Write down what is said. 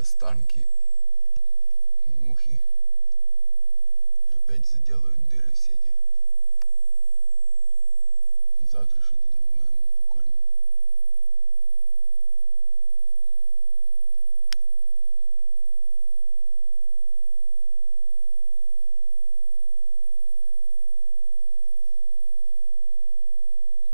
останки мухи. Опять заделают дыры в сети. Завтра что-то.